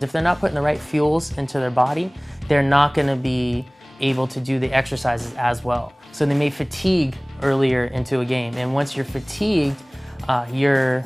If they're not putting the right fuels into their body, they're not going to be able to do the exercises as well. So they may fatigue earlier into a game. And once you're fatigued, uh, your,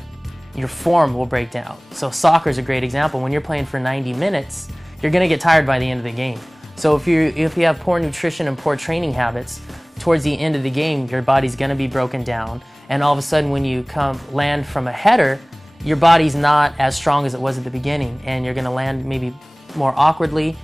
your form will break down. So soccer is a great example. When you're playing for 90 minutes, you're going to get tired by the end of the game. So if you if you have poor nutrition and poor training habits, towards the end of the game, your body's going to be broken down, and all of a sudden, when you come land from a header, your body's not as strong as it was at the beginning, and you're going to land maybe more awkwardly.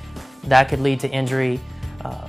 That could lead to injury. Uh,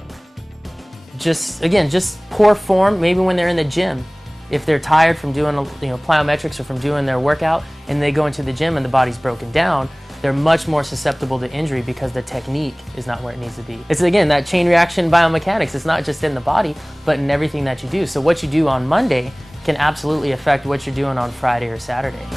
just again, just poor form. Maybe when they're in the gym, if they're tired from doing you know plyometrics or from doing their workout, and they go into the gym and the body's broken down, they're much more susceptible to injury because the technique is not where it needs to be. It's again that chain reaction biomechanics. It's not just in the body, but in everything that you do. So what you do on Monday can absolutely affect what you're doing on Friday or Saturday.